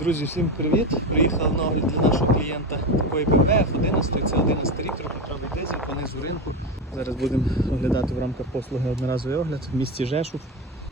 Друзі, всім привіт! Приїхав на огляд для нашого клієнта такої БМВ F11, це 11 рік, трьохлітровий дизель, понизу ринку. Зараз будемо оглядати в рамках послуги одноразовий огляд в місті Жешув.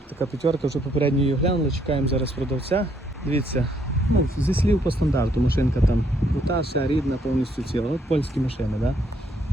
Така п'ятерка, вже попередньо її оглянули, чекаємо зараз продавця. Дивіться, ну, зі слів по стандарту, машинка там крута, вся рідна, повністю ціла. От польські машини, да?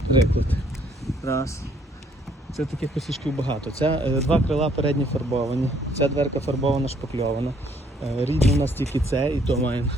Приклад. Раз. Це таких косичків багато. Це два крила передні фарбовані, ця дверка фарбована, шпакльована. Е, Рідно у нас тільки це, і то маємо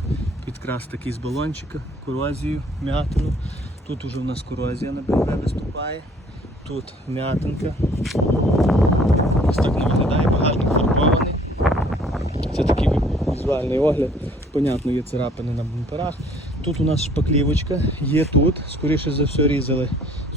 підкрас такий з балончика, корозію, м'ятину. Тут уже у нас корозія на БМВ виступає. Тут м'ятинка. Ось так не виглядає, багажник фарбований. Це такий візуальний огляд. Понятно, є царапини на бамперах. Тут у нас шпаклівочка, є тут, скоріше за все різали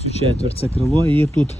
цю четверть, це крило, і є тут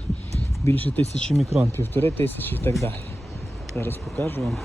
більше тисячі мікрон, півтори тисячі і так далі. Зараз покажу вам,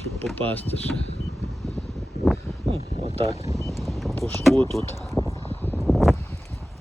щоб попасти ще. Ну, отак. По шву тут.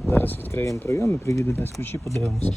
Зараз відкриємо прийом і приїде дасть ключі, подивимось.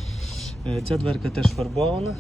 Е, Ця дверка теж фарбована.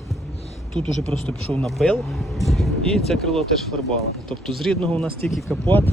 Тут уже просто пішов напил. І це крило теж фарбоване. Тобто з рідного у нас тільки капот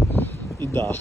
і дах.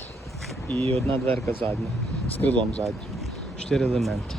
І одна дверка задня з крилом заднім. Чотири елементи.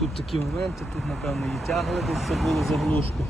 Тут такі моменти, тут напевно її тягли десь забули заглушку.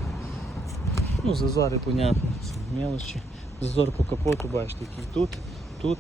Ну, зазори, понятно, мелочі. Зазор по капоту, бачите, який тут, тут.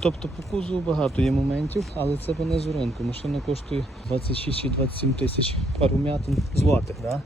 Тобто по кузову багато є моментів, але це понизу ринку. Машина коштує 26 чи 27 тисяч пару м'ятин злотих. Да?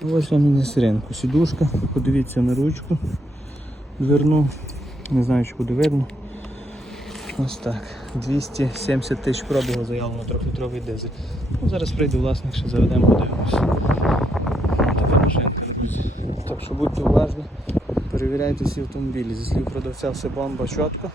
Ну, Ось вам і з ринку. Сідушка, подивіться на ручку. Дверну, не знаю, чи буде видно. Ось так. 270 тисяч пробігу заявлено трьохлітровий дизель. Ну, зараз прийде власник, ще заведемо, подивимося. Така машинка. Так що будьте уважні, перевіряйте всі автомобілі. Зі слів продавця все бомба чітко,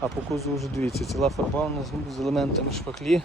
а по кузову вже дивіться, ціла фарбована з- елементами шпаклі.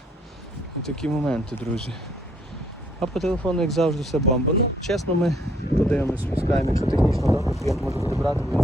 І такі моменти, друзі. А по телефону, як завжди, все бомба. Ну, чесно, ми подивимось, спускаємо, якщо технічно добре, клієнт може буде брати, бо він